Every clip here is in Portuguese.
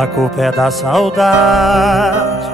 A culpa é da saudade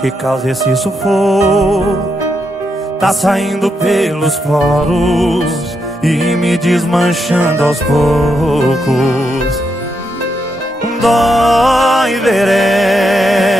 que causa esse sufoco. Tá saindo pelos poros e me desmanchando aos poucos. Dói ver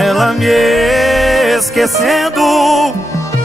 ela me esquecendo.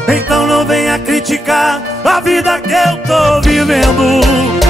Então não venha criticar a vida que eu tô vivendo.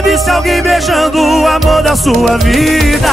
Você visse alguém beijando o amor da sua vida.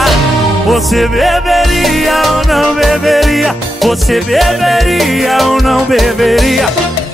Você beberia ou não beberia? Você beberia ou não beberia?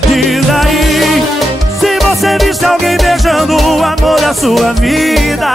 Diz aí Se você visse alguém beijando o amor da sua vida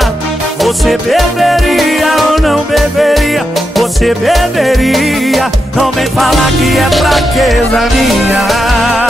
Você beberia ou não beberia? Você beberia Não vem falar que é fraqueza minha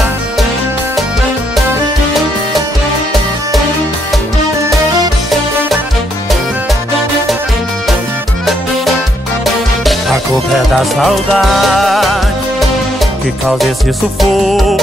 A culpa é da saudade. Que causa esse sufoco.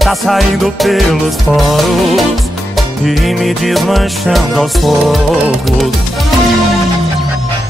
Tá saindo pelos poros E me desmanchando aos fogos.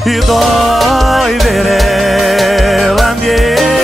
E dói ver ela me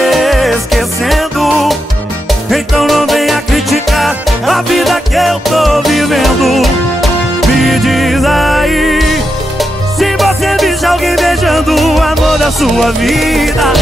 sua vida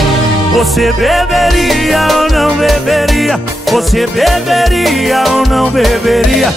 Você beberia ou não beberia? Você beberia ou não beberia?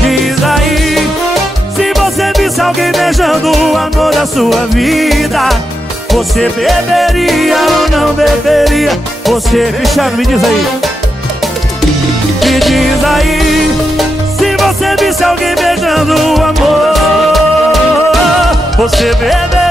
Diz aí Se você visse alguém beijando o amor da sua vida Você beberia ou não beberia? Você, Cristiano, me diz aí Me diz aí Se você visse alguém beijando o amor você beberia?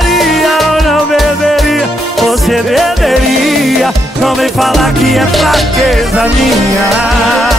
Você beberia Não vem falar que é fraqueza minha.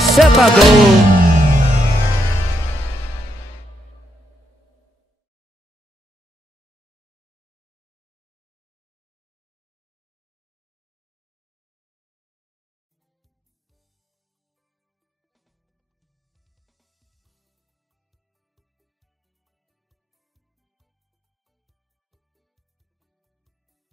Cê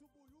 Subuiú,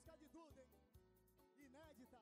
música de Duda, hein? Inédita.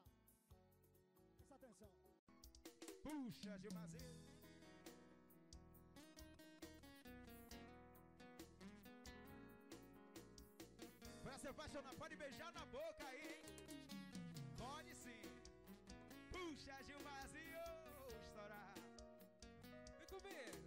Presta atenção. Puxa, Gilmazinho. Pra se apaixonar, pode beijar na boca aí, hein? Pode sim. Puxa, Gilmazinho, estourar. Vem comigo.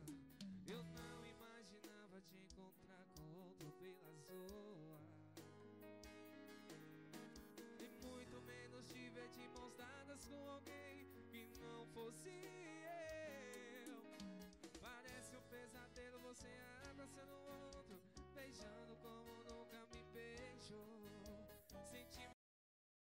Eu não imaginava te encontrar com outro pelas ruas. fosse